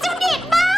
เจ้าเด็กบ้า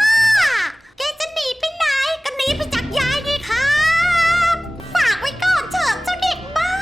แกจะหนีไปไหนก็หนีไปจากยายไงครับ ฝากไว้ก่อนเถอะเจ้าเด็กบ้า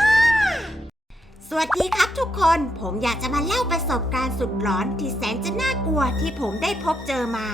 สวัสดีครับทุกคน ผมอยากจะมาเล่าประสบการณ์สุดหลอนที่แสนจะน่ากลัวที่ผมได้พบเจอมา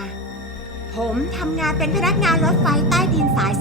ผมทำงานเป็นพนักงานรถไฟใต้ดินสาย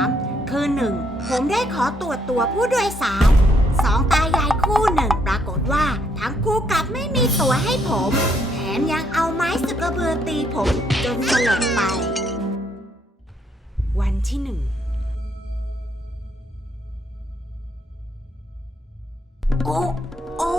13 คือหนึ่งผมได้ขอตรวจตัวผู้โดยสารสองตายายคู่หนึ่งปรากฏว่า ทั้งคู่กลับไม่มีตั๋วให้ผม มยังเอาไม้สกระเบือตีผมจนสลบไป วันที่หนึ่ง โอ้โอ้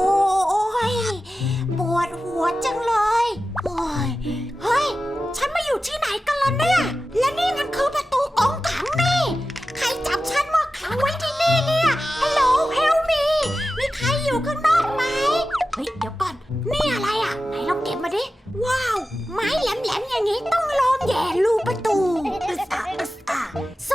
ยปวดหัวจังเลย โอ้ย เฮ้ย ฉันมาอยู่ที่ไหนกันล่ะเนี่ย และนี่มันคือ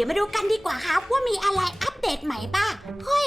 ดี๋ยวมาดูกันดีกว่าครับว่ามีอะไรอัปเดตใหม่บ้างเฮ้ย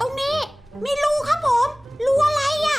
ตรงนี้มีรูครับผม รูอะไรอะ่ะ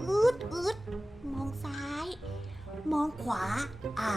อืดอืดมองซ้าย มองขวา อะ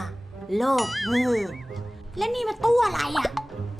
โลกมือ และนี่มันตู้อะไรอะ่ะ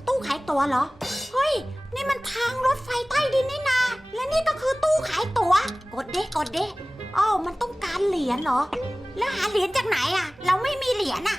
ตู้ขายตั๋วเหรอ เฮ้ย นี่มันทางรถไฟใต้ดินนี่นา และนี่ก็คือตู้ขายตั๋ว กดเด้กดเด้อ้าวมันต้องการเหรียญเหรอ แล้วหาเหรียญจากไหนอะ่ะ เราไม่มีเหรียญอะ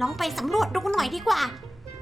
ลองไปสำรวจดูหน่อยดีกว่า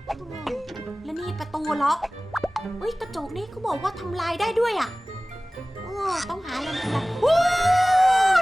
แล้วนี่ประตูล็อกเฮ้ยกระจกนี่เขาบอกว่าทำลายได้ด้วยอะออต้องหาอะไรมาโอ้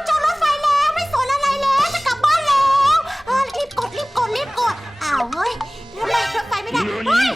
จอดรถไฟแล้วไม่สนอะไรแล้วจะกลับบ้านแล้วเออรีบกดรีบกดรีบกดอ้าวเฮ้ยทำไมรถไฟไม่ได้เฮ้ย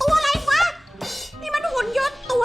ตัวอะไรวะนี่มันหุ่นยนต์ตัว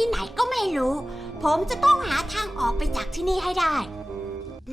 ที่ไหนก็ไม่รู้ ผมจะต้องหาทางออกไปจากที่นี่ให้ได้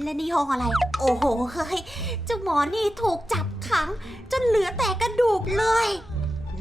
และนี่ห้องอะไร โอ้โหเฮ้ยเจ้าหมอนี่ถูกจับขัง จนเหลือแต่กระดูกเลย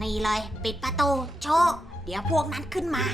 นี่เลย ปิดประตูโชว์เดี๋ยวพวกนั้นขึ้นมา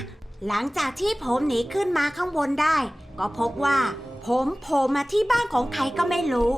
หลังจากที่ผมหนีขึ้นมาข้างบนได้ ก็พบว่า ผมโผล่มาที่บ้านของใครก็ไม่รู้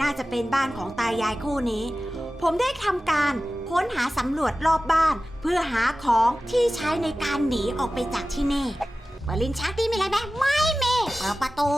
น่าจะเป็นบ้านของตายายคู่นี้ ผมได้ทำการ ค้นหาสำรวจรอบบ้าน เพื่อหาของที่ใช้ในการหนีออกไปจากที่นี่เบอร์ลินชักดีมีอะไรไหมไม่เมเปิดประตู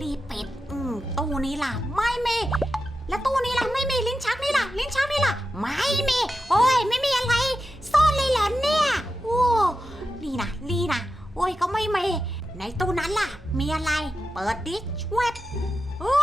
รีบปิดอืมตู้นี้ล่ะ ไม่เมแล้วตู้นี้ล่ะไม่มีลิ้นชักนี่ล่ะ ลิ้นชักนี่ล่ะ ไม่มีโอ้ยไม่มีอะไร ซ่อนเลยเหรอเนี่ยโอ้นี่นะนี่นะโอ้ยก็ไม่มีในตู้นั้นล่ะ มีอะไร เปิดดิชเว็บโอ้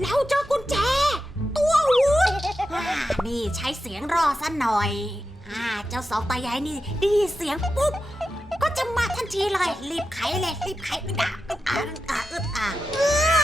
แล้วเจอกุญแจ อ่านี่ใช้เสียงรอซะหน่อย อ่า เจ้าสองตายายนี่ไดยินเสียงปุ๊บ ก็จะมาทันทีเลย รีบไขเลยรีบไขอึดอะอึดอะอึดอะอึดอะเออ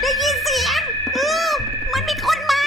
ได้ยินเสียงเออเหมันมีคนมา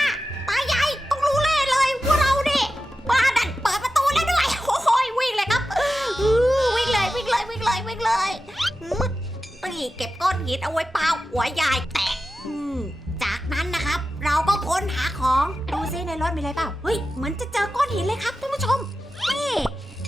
ตายายต้องรู้แน่เลยว่าเราเนี่ยบ้านดันเปิดประตูแล้วด้วยโอ้โหยวิ่งเลยครับอื้อวิ่งเลยวิ่งเลยวิ่งเลยวิ่งเลยอื้อนี่เก็บก้อนหินเอาไว้เปล่าหัวยายแตก เราก็ค้นหาของ ดูซิในรถมีอะไรเปล่า เฮ้ย เหมือนจะเจอก้อนหินเลยครับท่านผู้ชม นี่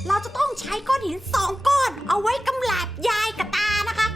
เราจะต้องใช้ก้อนหินสองก้อน เอาไว้กำลาบยายกับตานะครับ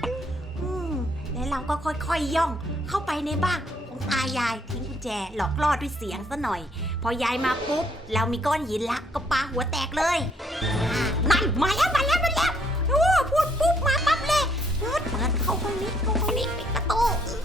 อืมแล้วเราก็ค่อยๆย่องเข้าไปในบ้านของตายายทิ้งกุญแจหลอกล่อด้วยเสียงซะหน่อย พอยายมาปุ๊บ เรามีก้อนหินละก็ปาหัวแตกเลยอ่านั่นมาแล้วมาแล้วมาแล้วโอ้พูดปุ๊บมาปั๊บเลยเปิดเปิดเข้าห้องนี้เข้าห้องนี้ปิดประตู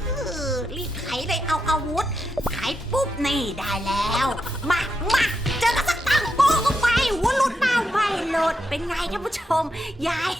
อื้อรีบไขเลยเอาอาวุธ ไข ปุ๊บนี่ได้แล้ว มามาเจอกันสักตั้งโปเข้าไปหัวหลุดมาไม่หลุดเป็นไงท่านผู้ชม ยาย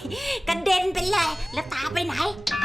กระเด็นไปเลย แล้วตาไปไหน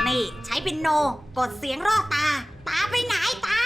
นี่ใช้เป็นโน กดเสียงรอตา ตาไปไหนตา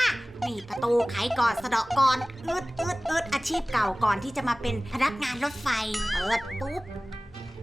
นี่ประตูไขก่อนสะเดาะก่อนอืดอืดอืดอาชีพเก่าก่อนที่จะมาเป็นพนักงานรถไฟเปิดปุ๊บ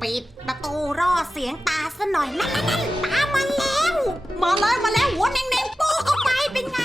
ปิดประตูรอเสียงตาซะหน่อยนั่นนั่นตามาแล้วมาแล้วมาแล้วหัวแดงๆโป๊ะเข้าไปเป็นไง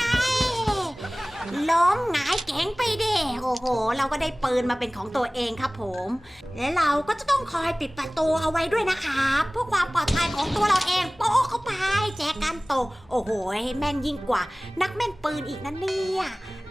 ล้มหงายเก๋งไปเด้โอ้โห เราก็ได้ปืนมาเป็นของตัวเองครับผม และเราก็จะต้องคอยปิดประตูเอาไว้ด้วยนะครับเพื่อความปลอดภัยของตัวเราเองโป๊ะเข้าไปแจกันโต โอ้โหแม่นยิ่งกว่า นักแม่นปืนอีกนะเนี่ย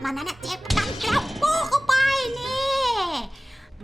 มานั้นนะแจกันแล้วโป๊ะเข้าไปนี่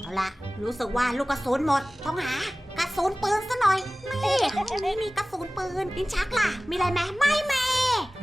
เอาละรู้สึกว่าลูกกระสุนหมด ต้องหากระสุนปืนซะหน่อยนี่ห้องนี้มีกระสุนปืนลิ้นชักล่ะ มีอะไรไหมไม่แม่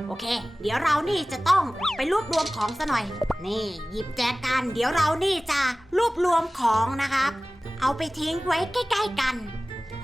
โอเค เดี๋ยวเรานี่จะต้องไปรวบรวมของซะหน่อย นี่ หยิบแจกัน เดี๋ยวเรานี่จะรวบรวมของนะครับ เอาไปทิ้งไว้ใกล้ ๆกัน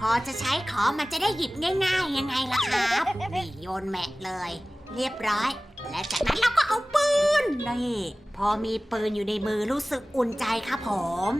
พอจะใช้ของมันจะได้หยิบง่าย ๆ ยังไงล่ะครับนี่โยนแมะเลย เรียบร้อย และจากนั้นเราก็เอาปืนนี่ พอมีปืนอยู่ในมือรู้สึกอุ่นใจครับผม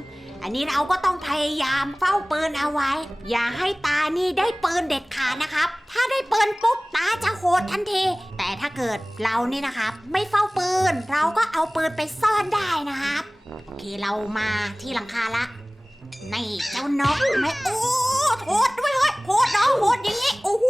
อันนี้เราก็ต้องพยายามเฝ้าปืนเอาไว้ อย่าให้ตานี่ได้ปืนเด็ดขาดนะครับ ถ้าได้ปืนปุ๊บตาจะโหดทันที แต่ถ้าเกิดเรานี่นะครับ ไม่เฝ้าปืน เราก็เอาปืนไปซ่อนได้นะครับโอเคเรามาที่หลังคาละนี่เจ้านกไม่โอ้โหดด้วยเฮ้ยโหดน้องโหดอย่างนี้โอ้โห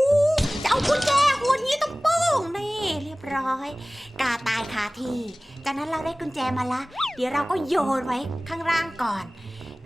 ยบร้กาตายคาที่ จากนั้นเราได้กุญแจมาละ เดี๋ยวเราก็โยนไว้ข้างล่างก่อน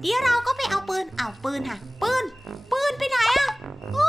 เดี๋ยวเราก็ไปเอาปืน เอาปืนค่ะ ปืน ปืนไปไหนอะโอ้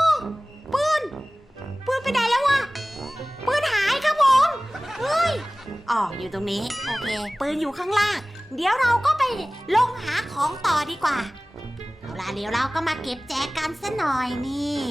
ปืน ปืนไปไหนแล้ววะ ปืนหายครับผมเฮ้ยอ๋ออยู่ตรงนี้ โอเค ปืนอยู่ข้างล่าง เดี๋ยวเราก็ไปลงหาของต่อดีกว่า เอาล่ะเดี๋ยวเราก็มาเก็บแจกันซะหน่อยนี่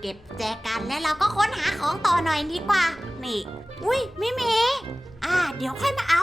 เก็บแจกันแล้วเราก็ค้นหาของต่อหน่อยดีกว่า นี่ อุ้ยมิเมอ่า เดี๋ยวค่อยมาเอา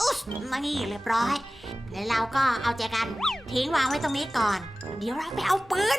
อุ๊สนี่เรียบร้อย แล้วเราก็เอาแจกัน ทิ้งวางไว้ตรงนี้ก่อน เดี๋ยวเราไปเอาปืน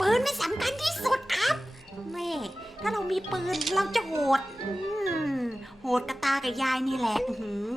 ปืนไม่สำคัญที่สุดครับนี่ถ้าเรามีปืนเราจะโหดอืมโหดกับตากับยายนี่แหละอื้อหือ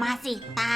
มาสิตา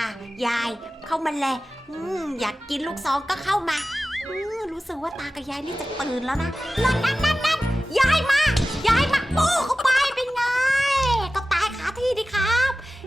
ยาย เข้ามาเลยอืมอยากกินลูกซองก็เข้ามาอืมรู้สึกว่าตากับยายนี่จะตื่นแล้วนะนั่นนั่นนั่นนั่นยายมายายมาโป้เขา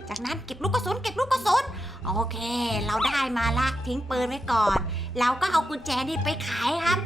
จากนั้นเก็บลูกกระสุนเก็บลูกกระสุนโอเค เราได้มาละทิ้งปืนไว้ก่อน เราก็เอากุญแจนี่ไปขายครับ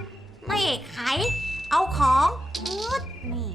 นี่ขายเอาของอืดนี่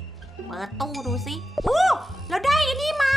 เปิดตู้ดูสิโอ้เราได้อันนี้มา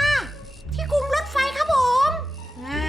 ที่กรุงรถไฟครับผมอ่า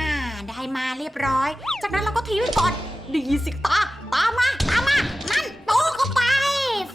ได้มาเรียบร้อย จากนั้นเราก็ทิ้งไว้ก่อนดีสิตาตามมาตามมานั่นโต๊ะเข้าไป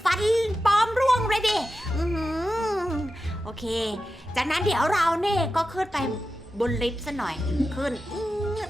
ฟันปลอมร่วงเลยดิโอเค จากนั้นเดี๋ยวเราเนี่ยก็ขึ้นไป บนลิฟต์ซะหน่อยขึ้นอื้อ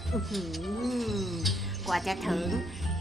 กว่าจะถึง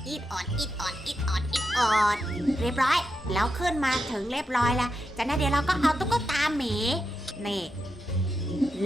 อีดออดอีดออดอีดออดอีดออดเรียบร้อย แล้วขึ้นมาถึงเรียบร้อยแล้วจากนั้นเดี๋ยวเราก็เอาตุ๊กตาหมีนี่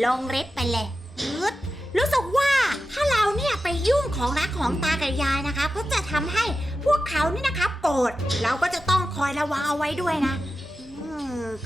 ลงลิฟต์ไปเลยอึดรู้สึกว่าถ้าเราเนี่ยไปยุ่งของรักของตากับยายนะคะ ก็จะทำให้พวกเขานี่นะครับโกรธเราก็จะต้องคอยระวังเอาไว้ด้วยนะ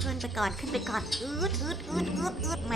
ขึ้นไปก่อนขึ้นไปก่อนอืดอืดอืดอืดอืดแหม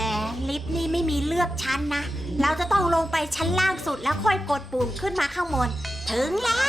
ลิฟต์นี่ไม่มีเลือกชั้นนะ เราจะต้องลงไปชั้นล่างสุดแล้วค่อยกดปุ่มขึ้นมาข้างบน ถึงแล้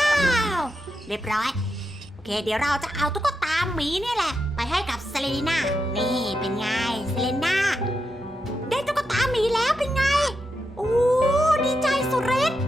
ว เรียบร้อย โอเค เดี๋ยวเราจะเอาตุ๊กตาหมีนี่แหละ ไปให้กับเซเลน่า นี่เป็นไงเซเลน่า ได้ตุ๊กตาหมีแล้วเป็นไง โอ้ดีใจสุดฤทธิ์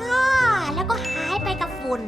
อ่าแล้วก็หายไปกับฝุ่น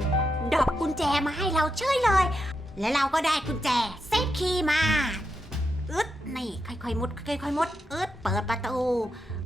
ดอกกุญแจมาให้เราเฉยเลย และเราก็ได้กุญแจ เซฟคีย์มาอึดนี่ค่อยๆมุดค่อยๆมุดอึดเปิดประตู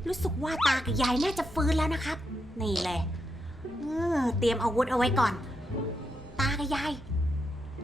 รู้สึกว่าตากับยายน่าจะฟื้นแล้วนะครับ นี่เลยเออเตรียมอาวุธเอาไว้ก่อน ตากับยาย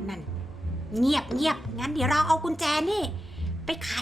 นั่น เงียบเงียบงั้นเดี๋ยวเราเอากุญแจนี่ ไปไข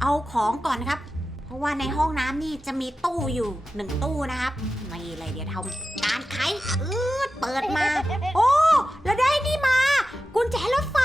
เอาของก่อนนะครับ เพราะว่าในห้องน้ำนี่จะมีตู้อยู่หนึ่งตู้นะครับนี่เลยเดี๋ยวทำการไขอืดเปิดมา โอ้แล้วได้นี่มา กุญแจรถไฟ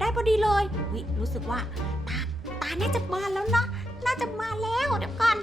ได้พอดีเลยวิรู้สึกว่าตาตาน่าจะมาแล้วนะน่าจะมาแล้วเดี๋ยวก่อน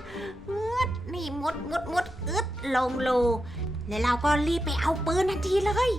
อืดนี่มุดมุดมุดอึดลงโลแล้วเราก็รีบไปเอาปืนทันทีเลย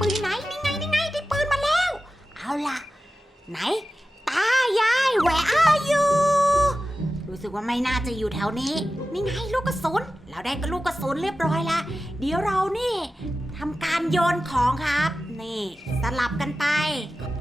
ปืนไหนนี่ไงนี่ไงได้ปืนมาแล้ว เอาล่ะ ไหน ตายาย where are you รู้สึกว่าไม่น่าจะอยู่แถวนี้ นี่ไงลูกกระสุน เราได้ลูกกระสุนเรียบร้อยล้วเดี๋ยวเรานี่ทำการโยนของครับ นี่สลับกันไป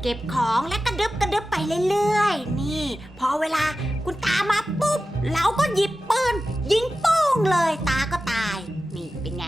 เก็บของและกระดึบกระดึบไปเรื่อยๆ นี่ พอเวลาคุณตามาปุ๊บ เราก็หยิบปืนยิงโป้งเลย ตาก็ตาย นี่เป็นไง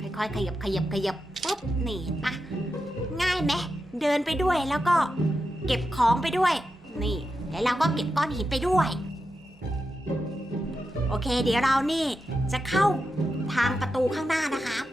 ค่อยๆ ขยับขยับขยับปุ๊บนี่ปะง่ายไหมเดินไปด้วยแล้วก็เก็บของไปด้วย นี่ แล้วเราก็เก็บก้อนหินไปด้วย โอเค เดี๋ยวเรานี่จะเข้าทางประตูข้างหน้านะครับ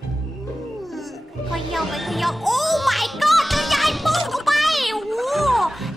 อืมค่อยองไปค่อยองโอ้ my god เจอยายปุ้งเข้าไปโอ้โห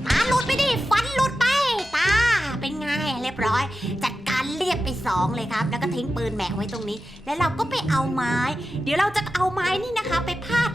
ตาหลุดไปดิฟันหลุดไป ตา เป็นไงเรียบร้อย จัดการเรียบไปสองเลยครับ แล้วก็ทิ้งปืนแหมกไว้ตรงนี้ แล้วเราก็ไปเอาไม้ เดี๋ยวเราจะเอาไม้นี่นะคะ ไปพาด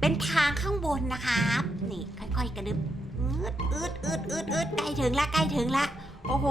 เป็นทางข้างบนนะครับ นี่ค่อยๆกระดึบอืดอืดอืดอืดอืดใกล้ถึงละใกล้ถึงละ โอ้โห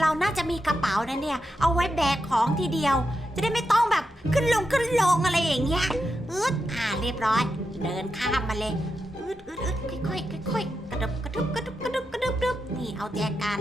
เราน่าจะมีกระเป๋านะเนี่ย เอาไว้แบกของทีเดียว จะได้ไม่ต้องแบบขึ้นลงขึ้นลงอะไรอย่างเงี้ยอืดอ่าเรียบร้อย เดินข้ามมาเลยอืดอืดอืดค่อยๆค่อยๆกระดึบกระดึบกระดึบกระดึบกระดึบกระดึบนี่เอาแจกัน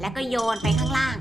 แล้วก็โยนไปข้างล่าง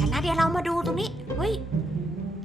จากนั้นเดี๋ยวเรามาดูตรงนี้ เฮ้ย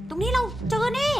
ตรงนี้เราเจอนี่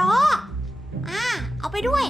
ล้อ อ่า เอาไปด้วย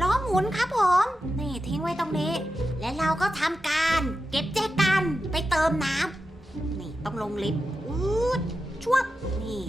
ล้อหมุนครับผม นี่ทิ้งไว้ตรงนี้ และเราก็ทำการ เก็บแจกันไปเติมน้ำนี่ต้องลงลิฟต์อูดชวบนี่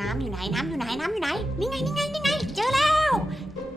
น้ำอยู่ไหนน้ำอยู่ไหนน้ำอยู่ไหนนี่ไงนี่ไงนี่ไงเจอแล้ว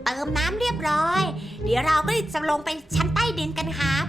เติมน้ำเรียบร้อย เดี๋ยวเราก็จะลงไปชั้นใต้ดินกันครับ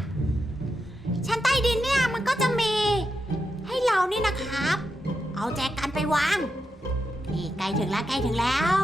ชั้นใต้ดินเนี่ยมันก็จะมี ให้เรานี่นะครับ เอาแจกันไปวางนี่ใกล้ถึงแล้วใกล้ถึงแล้ว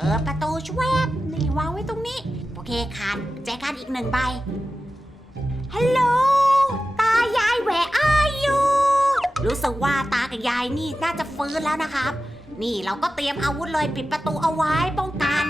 เปิดประตูช่วยบนี่วางไว้ตรงนี้ โอเคขาดแจกันอีกหนึ่งใบ ฮัลโหล ตายายแหวอายูรู้สึกว่าตากับยายนี่น่าจะฟื้นแล้วนะครับ นี่เราก็เตรียมอาวุธเลยปิดประตูเอาไว้ป้องกัน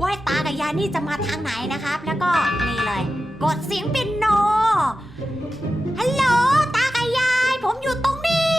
ว่าตากับยายนี่จะมาทางไหนนะครับ แล้วก็นี่เลย กดเสียงปินโน ฮัลโหลตากับยาย ผมอยู่ตรงนี้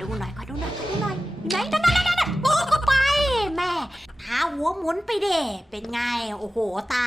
ดูหน่อยขอดูหน่อยขอดูหน่อยไหนนั่นนั่นนั่นนั่นโอ้ก็ไป แม่ หัวหมุนไปเด้เป็นไง โอ้โหตา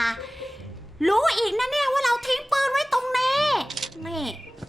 รู้อีกนะเนี่ยว่าเราทิ้งปืนไว้ตรงนี้นี่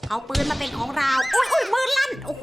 เอาปืนมาเป็นของเรา อุ้ยอุ้ยมือลั่น โอ้โห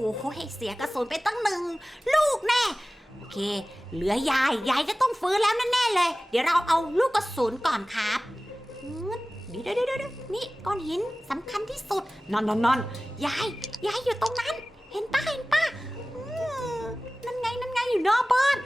เสียกระสุนไปตั้งหนึ่งลูกแน่ โอเค เหลือยาย ยายจะต้องฟื้นแล้วแน่ๆเลย เดี๋ยวเราเอาลูกกระสุนก่อนครับดเดี๋ยวเดี๋ยวเดี๋ยวเดี๋ยวนี่ก้อนหินสำคัญที่สุด นอนนอนนอนยาย ยายอยู่ตรงนั้น เห็นป้าเห็นป้านั่นไงนั่นไงอยู่นอกบ้าน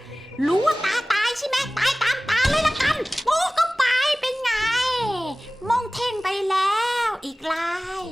รู้ว่าตาตายใช่ไหมตายตามตาเลยละกันโอ้ก็ไปเป็นไง มองเท่งไปแล้วอีกลาย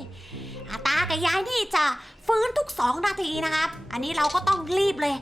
อาตากับยายนี่จะฟื้นทุกสองนาทีนะครับ อันนี้เราก็ต้องรีบเลย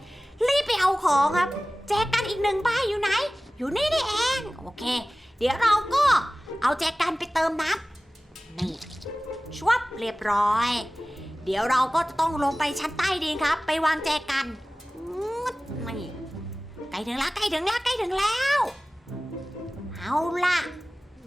รีบไปเอาของครับ แจกันอีกหนึ่งใบอยู่ไหน อยู่นี่นี่เอง โอเค เดี๋ยวเราก็เอาแจกันไปเติมน้ำนี่ชวบเรียบร้อย เดี๋ยวเราก็จะต้องลงไปชั้นใต้ดินครับ ไปวางแจกัน ล้ถึงแล้วใกล้ถึงแล้วใกล้ถึงแล้ว เอาล่ะ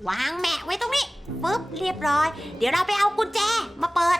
วางแมะไว้ตรงนี้ปึ๊บเรียบร้อย เดี๋ยวเราไปเอากุญแจมาเปิด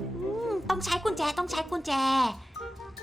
อืมต้องใช้กุญแจต้องใช้กุญแจ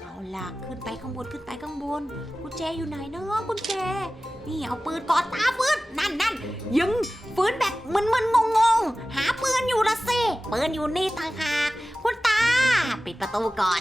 เอาล่ะขึ้นไปข้างบนขึ้นไปข้างบน กุญแจอยู่ไหนเนาะกุญแจ นี่เอาปืนกอดตาปืนนั่นนั่นยังปืนแบบมึนมึนงงงหาปืนอยู่ละสิปืนอยู่นี่ต่างหากคุณตา ปิดประตูก่อน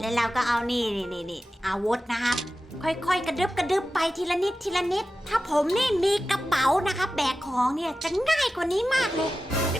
แล้วเราก็เอานี่นี่นี่นี่อาวุธนะครับ ค่อยๆ กระดึบกระดึบไปทีละนิดทีละนิด ถ้าผมนี่มีกระเป๋านะครับแบกของเนี่ยจะง่ายกว่านี้มากเลย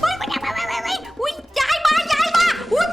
ไปไปไปไปไปไปอุ้ยย้ายมาย้ายมาอุ้ย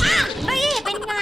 อ้าวนี่เป็นไง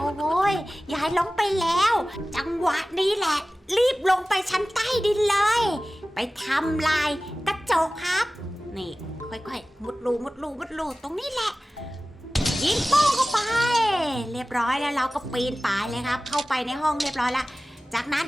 โอ้โหยยายลงไปแล้ว จังหวะนี้แหละ รีบลงไปชั้นใต้ดินเลย ไปทำลายกระจกครับ นี่ ค่อยๆ มุดรูมุดรูมุดรูตรงนี้แหละ ยิงโป้งเข้าไป เรียบร้อยแล้วเราก็ปีนป่ายเลยครับ เข้าไปในห้องเรียบร้อยแล้ว จากนั้น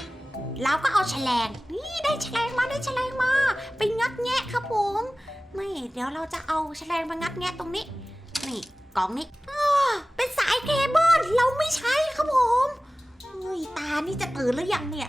เราก็เอาแฉลงนี่ได้แฉลงมาได้แฉลงมาไปงัดแงะครับผมนี่เดี๋ยวเราจะเอาแฉลงมางัดแงะตรงนี้นี่กล่องนี้เป็นสายเคเบิลเราไม่ใช้ครับผมเฮ้ยตานี่จะตื่นหรือยังเนี่ย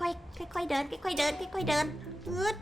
ค่อยๆค่อยๆเดินค่อยๆเดินค่อยๆเดินอืด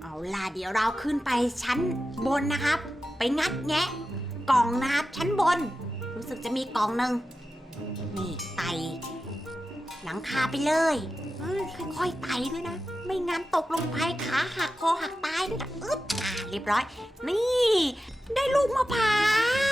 เอาล่ะเดี๋ยวเราขึ้นไปชั้นบนนะครับ ไปงัดแงะ กล่องนะครับ ชั้นบน รู้สึกจะมีกล่องหนึ่งนี่ไต่หลังคาไปเลยเอ้ยค่อยๆไต่ด้วยนะ ไม่งั้นตกลงไปขาหักคอหักตายนะอึ๊บอ่าเรียบร้อย นี่ ได้ลูกมะพร้า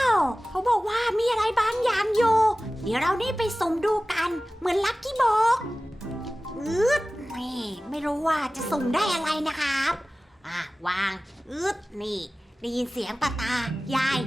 วเขาบอกว่ามีอะไรบางอย่างอยู่เดี๋ยวเรานี่ไปสุ่มดูกันเหมือนลัคกี้บอกอึ๊ดนี่ไม่รู้ว่าจะสุ่มได้อะไรนะครับ อะวางอึ๊ดนี่ได้ยินเสียงปาตายาย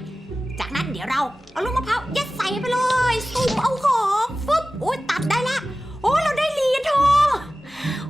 จากนั้นเดี๋ยวเราเอาลูกมะพร้าวยัดใส่ไปเลยสุ่มเอาของฟึบโอ้ยตัดได้ละ โอ้เราได้เหรียญทอง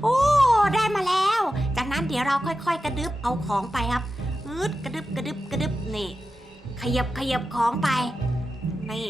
โอ้ได้มาแล้ว จากนั้นเดี๋ยวเราค่อย ๆ กระดึบเอาของไปครับอืดกระดึบกระดึบกระดึบนี่ขยับขยับของไปนี่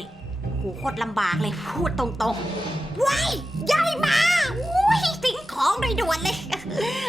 โหโคตรลำบากเลยพูดตรงๆว้ายยายมาอุ้ยทิ้งของโดยด่วนเลย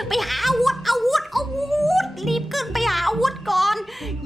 ไปหาอาวุธอาวุธอาวุธรีบขึ้นไปหาอาวุธก่อน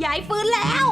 ยายฟื้นแล้ว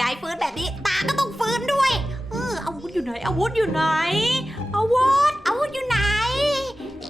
ยายฟื้นแบบนี้ ตาก็ต้องฟื้นด้วย เอออาวุธอยู่ไหน อาวุธอยู่ไหน อาวุธ อาวุธอยู่ไหน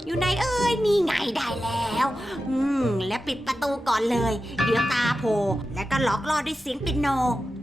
อยู่ไหนเอ้ยนี่ไงได้แล้ว อืม และปิดประตูก่อนเลย เดี๋ยวตาโผล่แล้วก็ล็อกล่อด้วยเสียงปิโน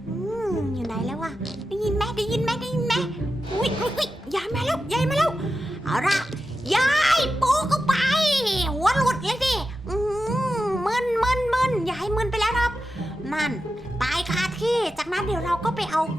อืม อยู่ไหนแล้ววะ ได้ยินไหมได้ยินไหมได้ยินไหมอุ้ยอุ้ยอุ๊ยยายมาแล้วยายมาแล้ว เอาละ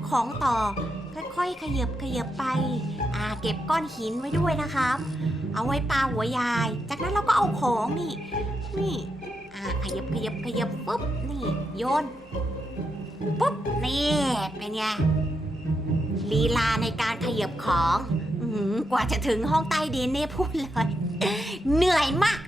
ของต่อ ค่อยๆ ขยับขยับไป อ่า เก็บก้อนหินไว้ด้วยนะครับ เอาไว้ปลาหัวยาย จากนั้นเราก็เอาของนี่ นี่ อ่า ขยับขยับขยับปุ๊บ นี่ โยน ปุ๊บ นี่ เป็นไง ลีลาในการขยับของกว่าจะถึงห้องใต้ดินเนี่ยพูดเลย เหนื่อยมาก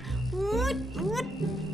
งืดงืด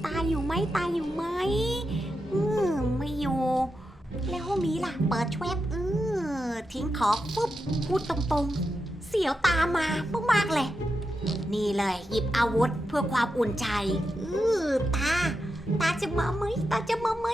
ตายอยู่ไหมตายอยู่ไหมอืมไม่อยู่ แล้วห้องนี้ล่ะ เปิดแชวบอือทิ้ง ของปุ๊บพูดตรงๆ เสียวตามมามากๆเลย นี่เลยหยิบอาวุธเพื่อความอุ่นใจ อือตา ตาจะมาไหมตาจะมาไหม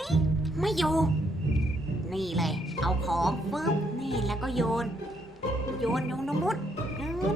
ไม่อยู่นี่เลย เอาของปุ๊บนี่แล้วก็โยน โยนโยนตรงนู้น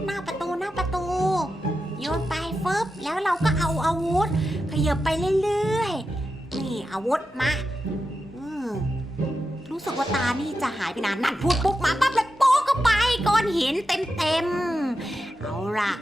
หน้าประตูหน้าประตู โยนไปฟึบแล้วเราก็เอาอาวุธขยับไปเรื่อยๆ นี่อาวุธมา สึกว่าตานี่จะหายไปนานนั่นพูดปุ๊บมาปั๊บเลยโป๊กก็ไปก้อนหินเต็มๆเอาล่ะ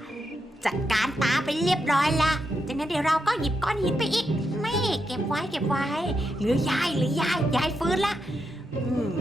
จัดการตาไปเรียบร้อยละจากนั้นเดี๋ยวเราก็หยิบก้อนหินไปอีกนี่เก็บไว้เก็บไว้เหรือยายหรือยายยายฟื้นละอืม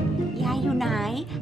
ยายอยู่ไหน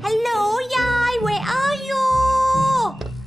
ฮัลโหลยาย where are you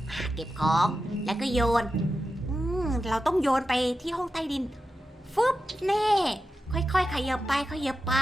อะเก็บของแล้วก็โยน อืมเราต้องโยนไปที่ห้องใต้ดินฟึบเน่ค่อยๆขยับไปขยับไป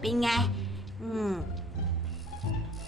เป็นไง อืม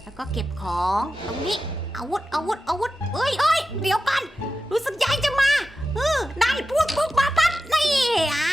แล้วก็เก็บของตรงนี้ อาวุธอาวุธอาวุธเอ้ยเอ้ยเดี๋ยวกัน รู้สึกยายจะมาเออนั่นพูดปุ๊บมาปั๊บนี่อ่า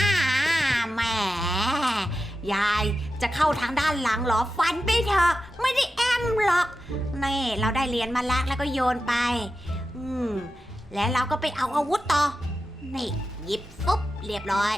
แหมยายจะเข้าทางด้านหลังเหรอฟันไปเถอะไม่ได้แอมหรอกนี่เราได้เหรียญมาแล้วแล้วก็โยนไป อืม แล้วเราก็ไปเอาอาวุธต่อ นี่หยิบฟุบเรียบร้อย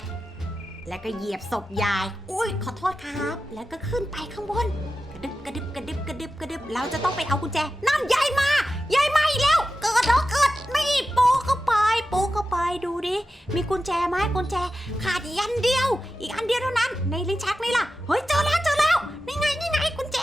แล้วก็เหยียบศพยาย อุ้ยขอโทษครับ แล้วก็ขึ้นไปข้างบน กระดึบกระดึบกระดึบกระดึบกระดึบเราจะต้องไปเอากุญแจ นั่นยายมายายมาอีกแล้ว เกิดเหรอเกิดนี่ปะเข้าไปปะเข้าไปดูดิ มีกุญแจไหมกุญแจ ขาดอีกอันเดียว อีกอันเดียวเท่านั้น ในลิ้นชักนี่ล่ะ เฮ้ยเจอแล้วเจอแล้ว นี่ไงนี่ไงกุญแจ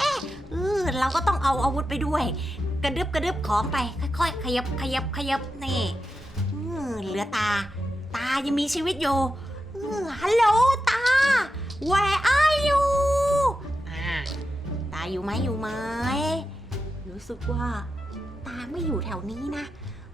เออเราก็ต้องเอาอาวุธไปด้วย กระดึบกระดึบของไป ค่อยๆ ขยับขยับขยับนี่เหลือตา ตายังมีชีวิตอยู่ ฮัลโหลตา where are you อ่าตาอยู่ไหมอยู่ไหมรู้สึกว่า ตาไม่อยู่แถวนี้นะ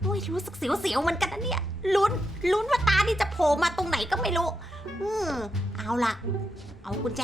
โอ้ยรู้สึกเสียวๆเหมือนกันนะเนี่ยลุ้นลุ้นว่าตานี่จะโผล่มาตรงไหนก็ไม่รู้ อืมเอาล่ะเอากุญแจ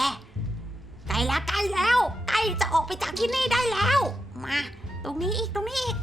ใกล้แล้วใกล้แล้วใกล้จะออกไปจากที่นี่ได้แล้ว มา ตรงนี้อีกตรงนี้อีก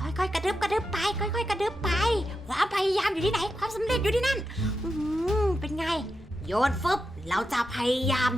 ค่อยๆ กระดึบกระดึบไป ค่อย ๆ กระดึบไปความพยายามอยู่ที่ไหน ความสำเร็จอยู่ที่นั่น อืมเป็นไง โยนฟึบเราจะพยายาม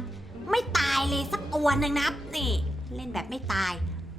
ไม่ตายเลยสักตัวหนึ่งนะนี่ เล่นแบบไม่ตาย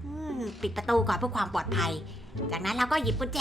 อืมปิดประตูก่อนเพื่อความปลอดภัย จากนั้นเราก็หยิบกุญแจ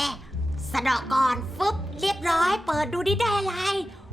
สะเดอกก่อนฟึบเรียบร้อย เปิดดูดิได้อะไร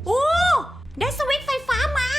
โอ้ได้สวิตช์ไฟฟ้ามา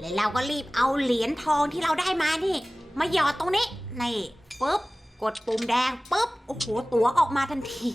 แล้วเราก็รีบเอาเหรียญทองที่เราได้มานี่ มาหยอดตรงนี้นี่ปุ๊บ กดปุ่มแดงปุ๊บโอ้โหตั๋วออกมาทันที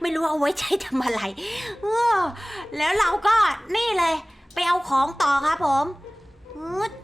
ไม่รู้เอาไว้ใช้ทำอะไรเออแล้วเราก็นี่เลย ไปเอาของต่อครับผม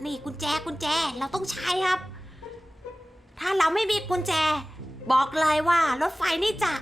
นี่กุญแจกุญแจเราต้องใช้ครับ ถ้าเราไม่มีกุญแจ บอกเลยว่ารถไฟนี่จะ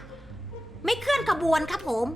ไม่เคลื่อนขบวนครับผม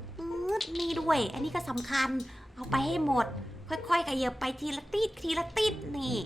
นี่ด้วย อันนี้ก็สำคัญ เอาไปให้หมด ค่อยๆขยับไปทีละติดทีละติดนี่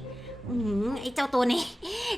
อือไอ้เจ้าตัวนี้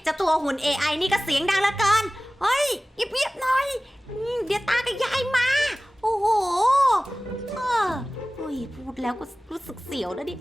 เจ้าตัวหุ่น AI นี่ก็เสียงดังเหลือเกิน เฮ้ยเงียบๆหน่อยอืมเดี๋ยวตากับยายมา โอ้โหเออเฮ้ยพูดแล้วก็รู้สึกเสียวแล้วดิ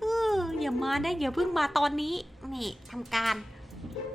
เอออย่ามานะอย่าเพิ่งมาตอนนี้ นี่ทำการ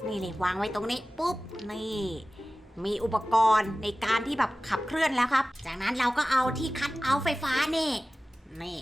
นี่นี่วางไว้ตรงนี้ปุ๊บ นี่ มีอุปกรณ์ในการที่แบบขับเคลื่อนแล้วครับ จากนั้นเราก็เอาที่คัดเอาท์ไฟฟ้านี่ นี่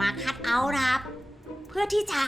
มาคัดเอาท์นะครับ เพื่อที่จะ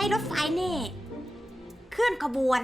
ให้รถไฟนี่เคลื่อนขบวน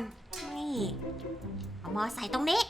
นี่เอามอใส่ตรงนี้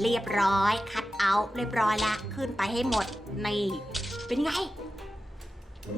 เรียบร้อย คัดเอาเรียบร้อยละขึ้นไปให้หมดนี่เป็นไง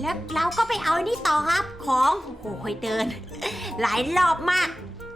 แล้วเราก็ไปเอาอ้นี่ต่อครับของโอ้โหเดิน หลายรอบมาก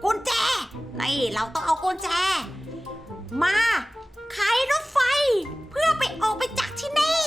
กุญแจนี่เราต้องเอากุญแจ มาไขรถไฟ เพื่อไปออกไปจากที่นี่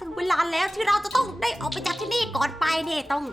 ถึงเวลาแล้วที่เราจะต้องได้ออกไปจากที่นี่ก่อนไปเนี่ยต้อง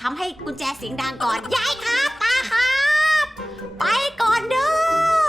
ทำให้กุญแจเสียงดังก่อน ยายครับตาครับ ไปก่อนเด้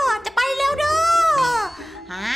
อ จะไปเร็วเด้อฮ่า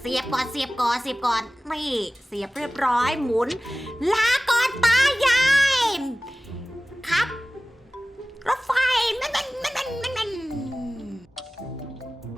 เสียบก่อนเสียบก่อนเสียบก่อน นี่ เสียบเรียบร้อยหมุน ลาก่อนตายาย ครับ รถไฟมันมันมันมันมันมัน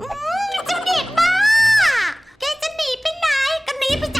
อืมเจ้าเด็กบ้า แกจะหนีไปไหนก็หนีไปจ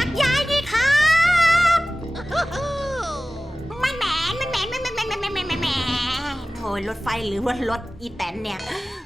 าก รถไฟหรือว่ารถอีแตนเนี่ย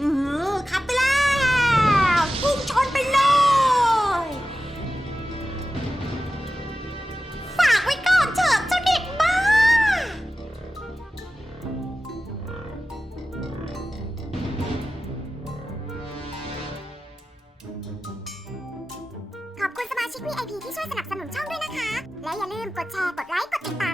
อื